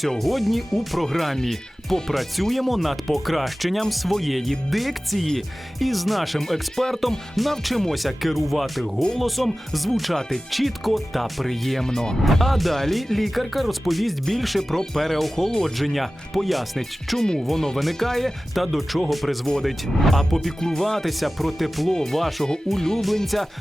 Сьогодні у програмі попрацюємо над покращенням своєї дикції і з нашим експертом навчимося керувати голосом, звучати чітко та приємно. А далі лікарка розповість більше про переохолодження, пояснить, чому воно виникає та до чого призводить. А попіклуватися про тепло вашого улюбленця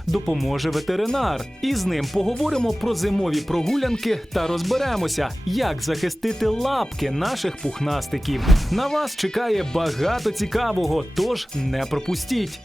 допоможе ветеринар. І з ним поговоримо про зимові прогулянки та розберемося, як захистити лапки наших пухнастиків. На вас чекає багато цікавого, тож не пропустіть.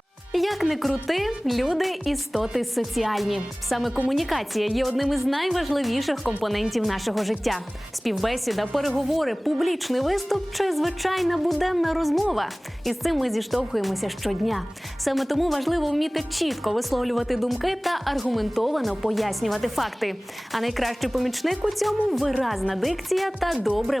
Не крути, люди істоти соціальні. Саме комунікація є одним із найважливіших компонентів нашого життя. Співбесіда, переговори, публічний виступ чи звичайна буденна розмова. І з цим ми зіштовхуємося щодня. Саме тому важливо вміти чітко висловлювати думки та аргументовано пояснювати факти. А найкращий помічник у цьому виразна дикція та добре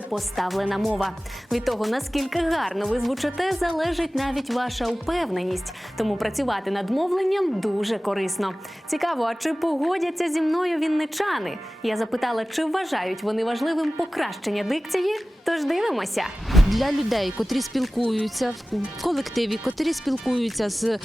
поставлена мова. Від того наскільки гарно ви звучите, залежить навіть ваша впевненість. Тому працювати над мовленням дуже корисно. Цікаво, а чи погодяться зі мною вінничани? Я запитала, чи вважають вони важливим покращення дикції. Тож дивимося. для людей, котрі спілкуються в колективі, котрі спілкуються з е,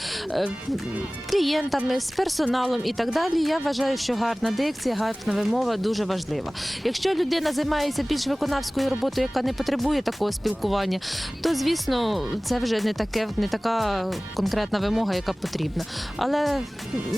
клієнтами, з персоналом і так далі. Я вважаю, що гарна дикція, гарна вимова дуже важлива. Якщо людина займається більш виконавською роботою, яка не потребує такого спілкування, то звісно це вже не таке, не така конкретна вимога, яка потрібна. Але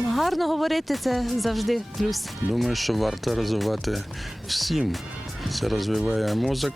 гарно говорити це завжди плюс. Думаю, що варто розвивати всім. Це розвиває мозок,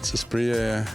це сприяє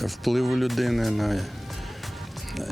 впливу людини на,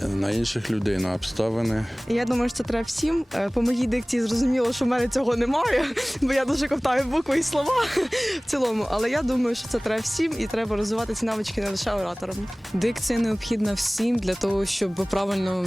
на інших людей, на обставини. Я думаю, що це треба всім. Е, По моїй дикції зрозуміло, що в мене цього немає, бо я дуже ковтаю букви і слова в цілому. Але я думаю, що це треба всім і треба розвивати ці навички не лише ораторам. Дикція необхідна всім для того, щоб правильно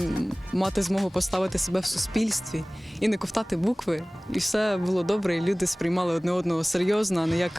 мати змогу поставити себе в суспільстві і не ковтати букви, і все було добре, і люди сприймали одне одного серйозно, а не як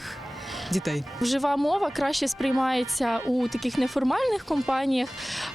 дітей. Жива мова краще сприймається у таких неформальних компаніях,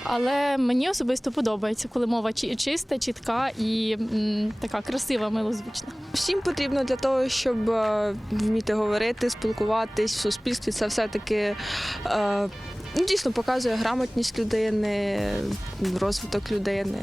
але мені особисто подобається, коли мова чиста, чітка і м, така красива, милозвучна. Всім потрібно для того, щоб е, вміти говорити, спілкуватись в суспільстві. Це все-таки е, ну, дійсно показує грамотність людини, розвиток людини.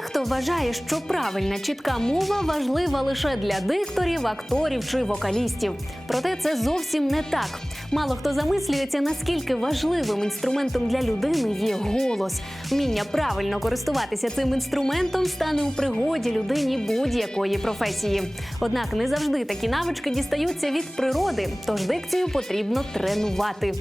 Дехто вважає, що правильна чітка мова важлива лише для дикторів, акторів чи вокалістів. Проте це зовсім не так. Мало хто замислюється, наскільки важливим інструментом для людини є голос. Вміння правильно користуватися цим інструментом стане у пригоді людині будь-якої професії. Однак не завжди такі навички дістаються від природи, тож дикцію потрібно тренувати.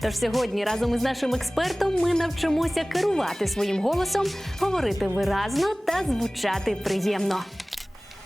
Тож сьогодні разом із нашим експертом ми навчимося керувати своїм голосом, говорити виразно та звучати приємно.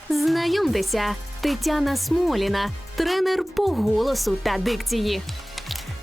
Знайомтеся, Тетяна Смоліна, тренер по голосу та дикції.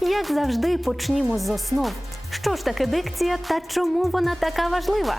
Як завжди, почнімо з основ. Що ж таке дикція та чому вона така важлива?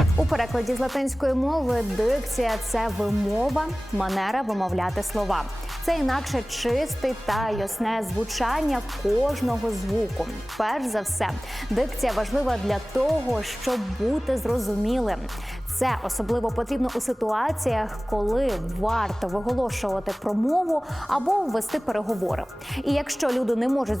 У перекладі з латинської мови дикція це вимова, манера вимовляти слова. Це інакше чисте та ясне звучання кожного звуку. Перш за все, дикція важлива для того, щоб бути зрозумілим. Це особливо потрібно у ситуаціях, коли варто виголошувати промову або вести переговори. І якщо люди не можуть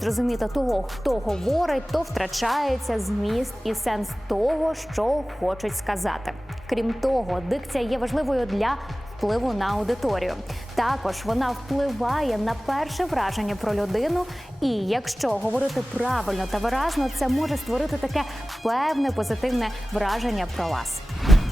зрозуміти того, хто говорить, то втрачається зміст і сенс того, що хочуть сказати. Крім того, дикція є важливою для впливу на аудиторію. Також вона впливає на перше враження про людину. І якщо говорити правильно та виразно, це може створити таке певне позитивне враження про вас.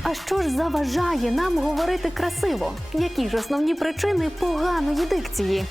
А що ж заважає нам говорити красиво? Які ж основні причини поганої дикції?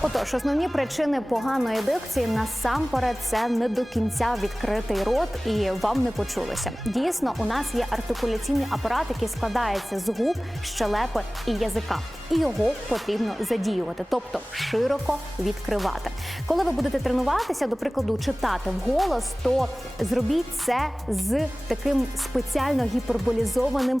Отож, основні причини поганої дикції насамперед це не до кінця відкритий рот і вам не почулося. Дійсно, у нас є артикуляційний апарат, який складається з губ, щелепи і язика. І його потрібно задіювати, тобто широко відкривати. Коли ви будете тренуватися, до прикладу, читати вголос, то зробіть це з таким спеціально гіперболізованим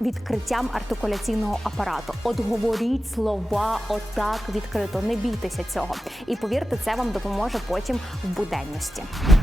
відкриттям артикуляційного апарату. От говоріть слова отак відкрито, не бійтеся цього. І повірте, це вам допоможе потім в буденності.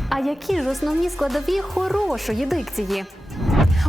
А які ж основні складові хорошої дикції?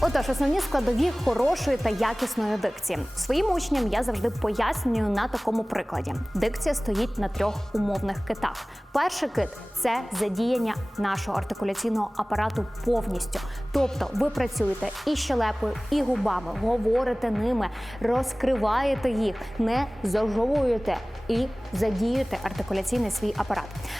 Отож, основні складові хорошої та якісної дикції. Своїм учням я завжди пояснюю на такому прикладі. Дикція стоїть на трьох умовних китах. Перший кит це задіяння нашого артикуляційного апарату повністю. Тобто ви працюєте і щелепою, і губами, говорите ними, розкриваєте їх, не зажовуєте і задіюєте артикуляційний свій апарат.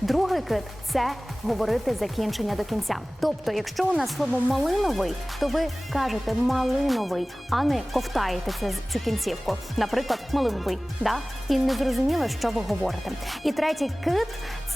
Другий кит це говорити закінчення до кінця. Тобто, якщо у нас слово малиновий, то ви кажете малиновий, а не ковтаєте це, цю кінцівку. Наприклад, малиновий, да? і не зрозуміло, що ви говорите. І третій кит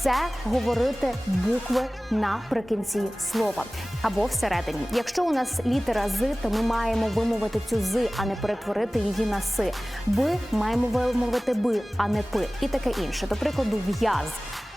це говорити букви наприкінці слова або всередині. Якщо у нас літера з, то ми маємо вимовити цю з, а не перетворити її на си. Б маємо вимовити би, а не пи, і таке інше. До прикладу, в'яз.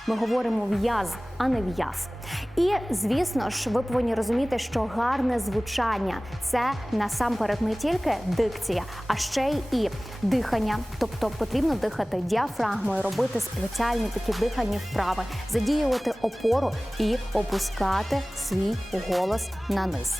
Ми говоримо в'яз, а не в'яз. І звісно ж, ви повинні розуміти, що гарне звучання це насамперед не тільки дикція, а ще й і дихання. Тобто потрібно дихати діафрагмою, робити спеціальні такі дихальні вправи, задіювати опору і опускати свій голос на низ.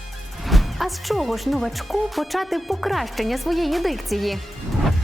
А з чого ж новачку почати покращення своєї дикції?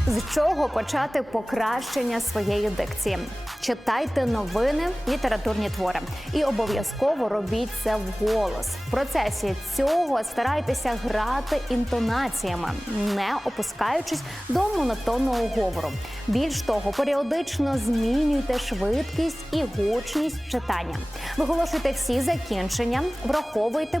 З чого почати покращення своєї дикції? Читайте новини, літературні твори і обов'язково робіть це вголос. В процесі цього старайтеся грати інтонаціями, не опускаючись до монотонного говору. Більш того, періодично змінюйте швидкість і гучність читання. Виголошуйте всі закінчення, враховуйте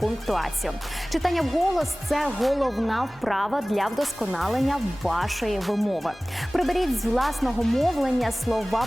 пунктуацію. Читання вголос це головна вправа для вдосконалення вашої вимови. Приберіть з власного мовлення слова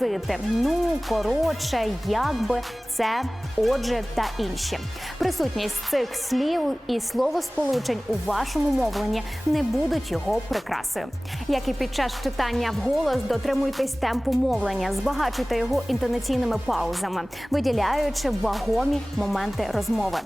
паразити. Ну коротше, якби це, отже та інші. Присутність цих слів і словосполучень у вашому мовленні не будуть його прикрасою. Як і під час читання вголос, дотримуйтесь темпу мовлення, збагачуйте його інтонаційними паузами, виділяючи вагомі моменти розмови.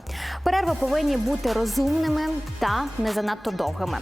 Перерви повинні бути розумними та не занадто довгими.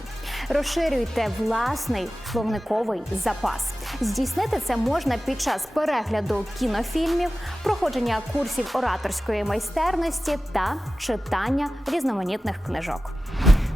Розширюйте власний словниковий запас. Здійснити це можна під час перегляду кінофільмів, проходження курсів ораторської майстерності та читання різноманітних книжок.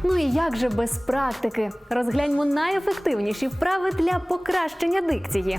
Ну і як же без практики? Розгляньмо найефективніші вправи для покращення дикції.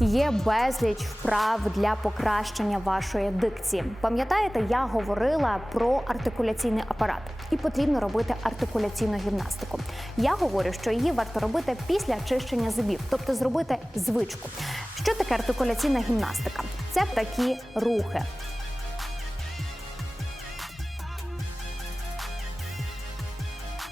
Є безліч вправ для покращення вашої дикції. Пам'ятаєте, я говорила про артикуляційний апарат, і потрібно робити артикуляційну гімнастику. Я говорю, що її варто робити після чищення зубів, тобто зробити звичку. Що таке артикуляційна гімнастика? Це такі рухи.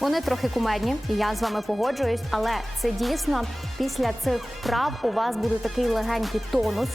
Вони трохи кумедні, я з вами погоджуюсь, але це дійсно після цих вправ у вас буде такий легенький тонус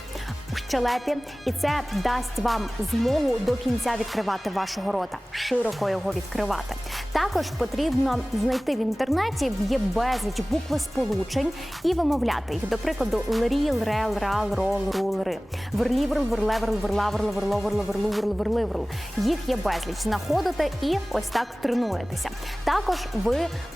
у щелепі, і це дасть вам змогу до кінця відкривати вашого рота, широко його відкривати. Також потрібно знайти в інтернеті є безліч букви сполучень і вимовляти їх. До прикладу, лріл, рел, рал, рол, рул, ри. Верліверл, верлеверл, верлаверл, верло, верло, верлу, верл, верливерл. Їх є безліч. Знаходите і ось так тренуєтеся. Також ви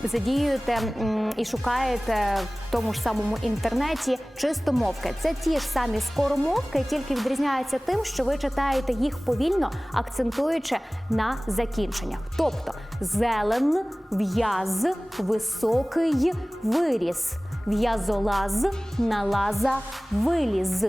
задіюєте і шукаєте в тому ж самому інтернеті чистомовки. Це ті ж самі скоромовки, тільки відрізняються тим, що ви читаєте їх повільно, акцентуючи на закінченнях. Тобто зелен, в'яз, високий, виріс, в'язолаз, налаза, виліз.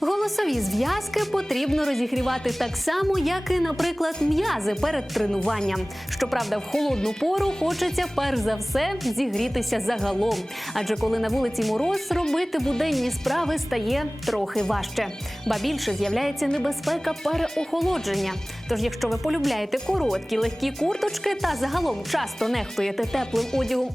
Голосові зв'язки потрібно розігрівати так само, як і, наприклад, м'язи перед тренуванням. Щоправда, в холодну пору хочеться перш за все зігрітися загалом. Адже коли на вулиці мороз, робити буденні справи стає трохи важче. Ба більше з'являється небезпека переохолодження. Тож, якщо ви полюбляєте короткі легкі курточки та загалом часто нехтуєте теплим одягом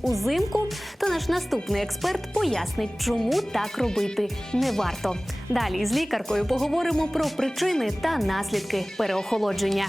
узимку, то наш наступний експерт пояснить, чому так робити не варто. Далі з лікаркою поговоримо про причини та наслідки переохолодження.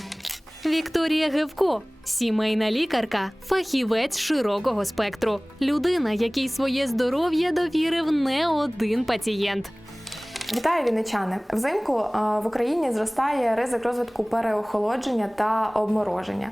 Вікторія Гевко, сімейна лікарка, фахівець широкого спектру, людина, якій своє здоров'я довірив не один пацієнт. Вітаю вінничани! Взимку е, в Україні зростає ризик розвитку переохолодження та обмороження.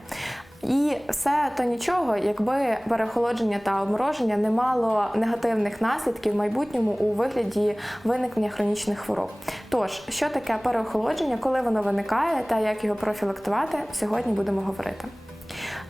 І все то нічого, якби переохолодження та обмороження не мало негативних наслідків в майбутньому у вигляді виникнення хронічних хвороб. Тож, що таке переохолодження, коли воно виникає та як його профілактувати, сьогодні будемо говорити.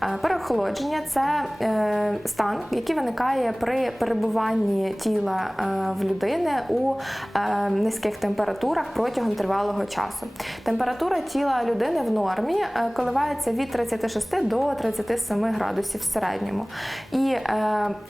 Е, Переохолодження це е, стан, який виникає при перебуванні тіла е, в людини у низьких температурах протягом тривалого часу. Температура тіла людини в нормі коливається від 36 до 37 градусів в середньому. І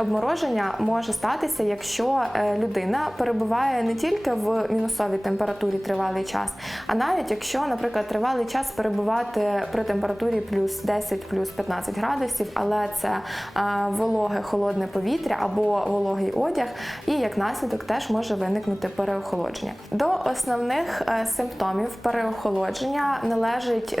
обмороження може статися, якщо людина перебуває не тільки в мінусовій температурі тривалий час, а навіть якщо, наприклад, тривалий час перебувати при температурі плюс 10, плюс 15 градусів, але це е, вологе холодне повітря або вологий одяг, і як наслідок теж може виникнути переохолодження. До основних е, симптомів переохолодження належить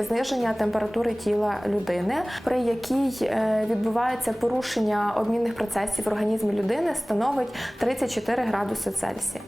зниження температури тіла людини, при якій е, відбувається порушення обмінних процесів в організмі людини, становить 34 градуси Цельсія.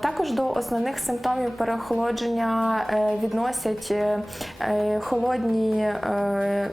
Також до основних симптомів переохолодження відносять холодні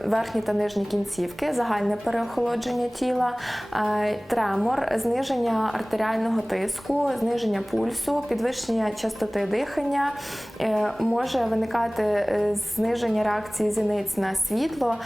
верхні та нижні кінцівки, загальне переохолодження тіла, е, тремор, зниження артеріального тиску, зниження пульсу, підвищення частоти дихання, е, може виникати е, зниження реакції зіниць на світло,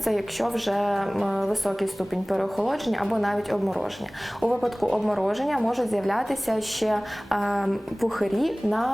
це якщо вже високий ступінь переохолодження або навіть обмороження. У випадку обмороження можуть з'являтися ще е, пухирі на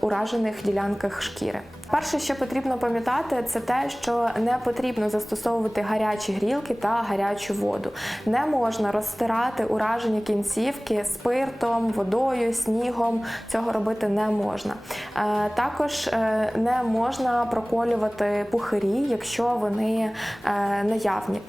уражених ділянках шкіри. Перше, що потрібно пам'ятати, це те, що не потрібно застосовувати гарячі грілки та гарячу воду. Не можна розтирати уражені кінцівки спиртом, водою, снігом. Цього робити не можна. Е, Також е, не можна проколювати пухирі, якщо вони е, наявні.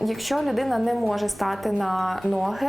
Якщо людина не може стати на ноги,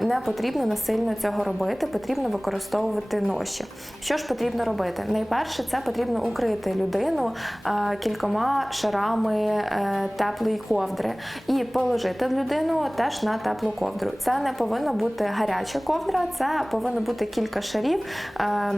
не потрібно насильно цього робити, потрібно використовувати ноші. Що ж потрібно робити? Найперше, це потрібно укрити людину е, кількома шарами е, теплої ковдри і положити людину теж на теплу ковдру. Це не повинна бути гаряча ковдра, це повинно бути кілька шарів е,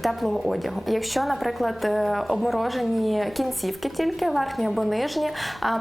теплого одягу. Якщо, наприклад, обморожені кінцівки тільки верхні або нижні,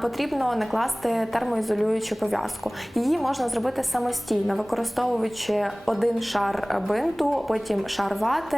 потрібно накласти термоізолюючу пов'язку. Її можна зробити самостійно, використовуючи один шар бинту, потім шар вати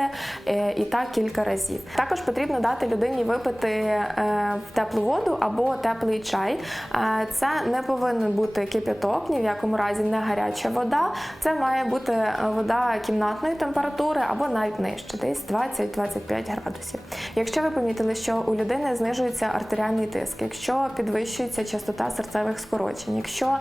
і так кілька разів. Також потрібно дати людині випити е, в теплу воду або теплий чай. Е, Це не повинен бути кип'яток, ні в якому разі не гаряча вода. Це має бути е, вода кімнатної температури або навіть нижче, десь 20-25 градусів. Якщо ви помітили, що у людини знижується артеріальний тиск, якщо підвищується частота серцевих скорочень, якщо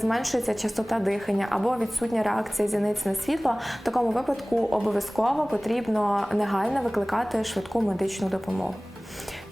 зменшується частота дихання або відсутня реакція зіниць на світло, в такому випадку обов'язково потрібно негайно викликати швидку медичну допомогу.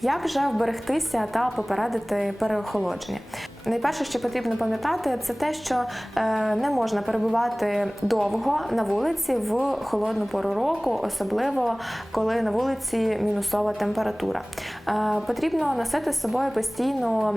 Як же вберегтися та попередити переохолодження? Найперше, що потрібно пам'ятати, це те, що е, не можна перебувати довго на вулиці в холодну пору року, особливо коли на вулиці мінусова температура. Е, потрібно носити з собою постійно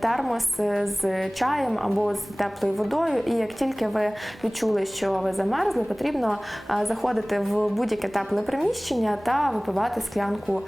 термос з чаєм або з теплою водою. І як тільки ви відчули, що ви замерзли, потрібно е, заходити в будь-яке тепле приміщення та випивати склянку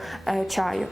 чаю.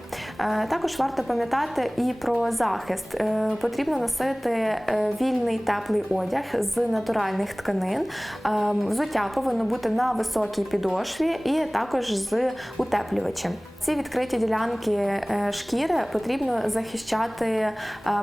Також варто пам'ятати і про захист. Е, Потрібно носити е, вільний теплий одяг з натуральних тканин. Е, Взуття повинно бути на високій підошві і також з утеплювачем. Ці відкриті ділянки е, шкіри потрібно захищати, е,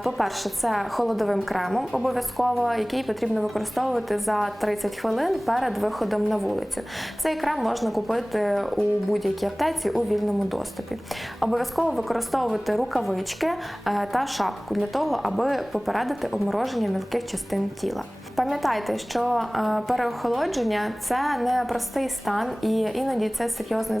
по-перше, це холодовим кремом обов'язково, який потрібно використовувати за 30 хвилин перед виходом на вулицю. Цей крем можна купити у будь-якій аптеці у вільному доступі. Обов'язково використовувати рукавички е, та шапку для того, аби попередити обмороження мілких частин тіла. Пам'ятайте, що е, переохолодження це не простий стан, і іноді це серйозне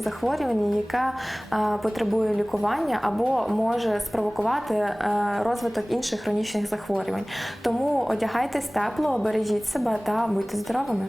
захворювання, яке е, потребує лікування або може спровокувати е, розвиток інших хронічних захворювань. Тому одягайтесь тепло, бережіть себе та будьте здоровими.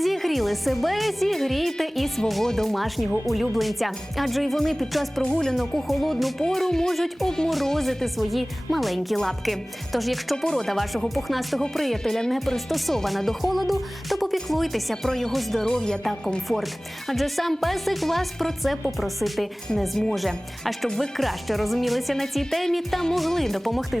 Зігрі себе, зігрійте і свого домашнього улюбленця. Адже й вони під час прогулянок у холодну пору можуть обморозити свої маленькі лапки. Тож, якщо порода вашого пухнастого приятеля не пристосована до холоду, то попіклуйтеся про його здоров'я та комфорт. Адже сам песик вас про це попросити не зможе. А щоб ви краще розумілися на цій темі та могли допомогти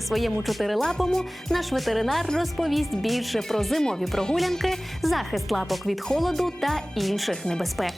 своєму чотирилапому, наш ветеринар розповість більше про зимові прогулянки, захист лапок від холоду та інших небезпек.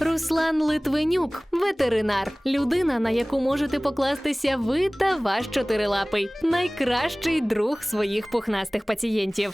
Руслан Литвинюк, ветеринар, людина, на яку можете покластися ви та ваш чотирилапий, найкращий друг своїх пухнастих пацієнтів.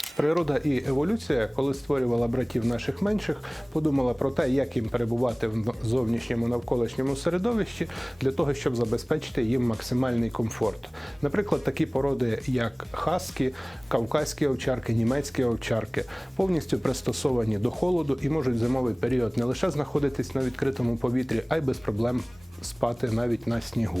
Природа і еволюція, коли створювала братів наших менших, подумала про те, як їм перебувати в зовнішньому навколишньому середовищі для того, щоб забезпечити їм максимальний комфорт. Наприклад, такі породи, як хаски, кавказькі овчарки, німецькі овчарки, повністю пристосовані до холоду і можуть зимовий період не лише знаходитись на відкритому повітрі, а й без проблем спати навіть на снігу.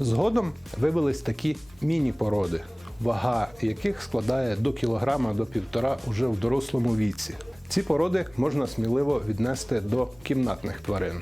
Згодом вивелись такі міні-породи, вага яких складає до кілограма до півтора уже в дорослому віці. Ці породи можна сміливо віднести до кімнатних тварин.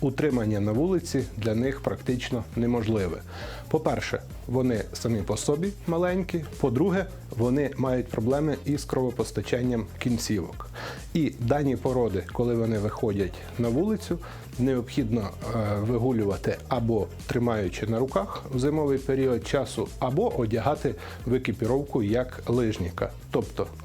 Утримання на вулиці для них практично неможливе. По-перше, вони самі по собі маленькі. По-друге, вони мають проблеми із кровопостачанням кінцівок. І дані породи, коли вони виходять на вулицю, необхідно е, вигулювати або тримаючи на руках в зимовий період часу, або одягати в екіпіровку як лижніка, тобто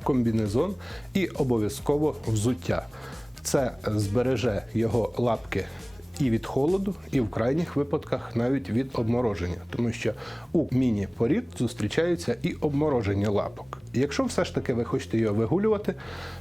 комбінезон і обов'язково взуття. Це збереже його лапки і від холоду, і в крайніх випадках навіть від обмороження, тому що у міні-порід зустрічаються і обмороження лапок. Якщо все ж таки ви хочете його вигулювати,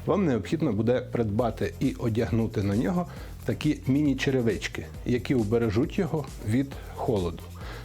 вам необхідно буде придбати і одягнути на нього такі міні-черевички, які убережуть його від холоду.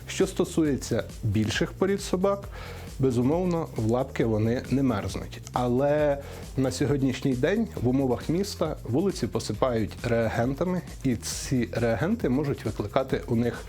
Що стосується більших порід собак, безумовно, в лапки вони не мерзнуть. Але на сьогоднішній день в умовах міста вулиці посипають реагентами, і ці реагенти можуть викликати у них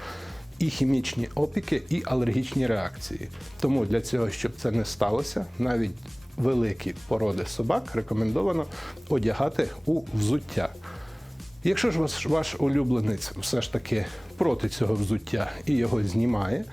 і хімічні опіки, і алергічні реакції. Тому для цього, щоб це не сталося, навіть великі породи собак рекомендовано одягати у взуття. Якщо ж ваш, улюбленець все ж таки проти цього взуття і його знімає,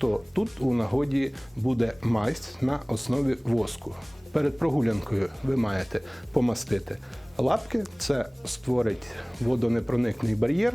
то тут у нагоді буде мазь на основі воску. Перед прогулянкою ви маєте помастити лапки, це створить водонепроникний бар'єр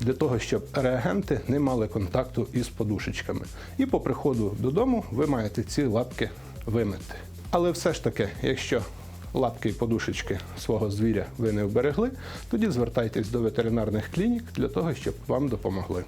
для того, щоб реагенти не мали контакту із подушечками. І по приходу додому ви маєте ці лапки вимити. Але все ж таки, якщо лапки і подушечки свого звіря ви не вберегли, тоді звертайтесь до ветеринарних клінік для того, щоб вам допомогли.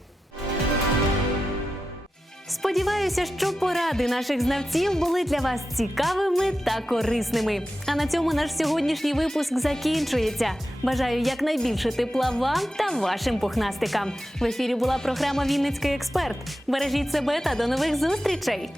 Сподіваюся, що поради наших знавців були для вас цікавими та корисними. А на цьому наш сьогоднішній випуск закінчується. Бажаю якнайбільше тепла вам та вашим пухнастикам. В ефірі була програма Вінницький експерт. Бережіть себе та до нових зустрічей.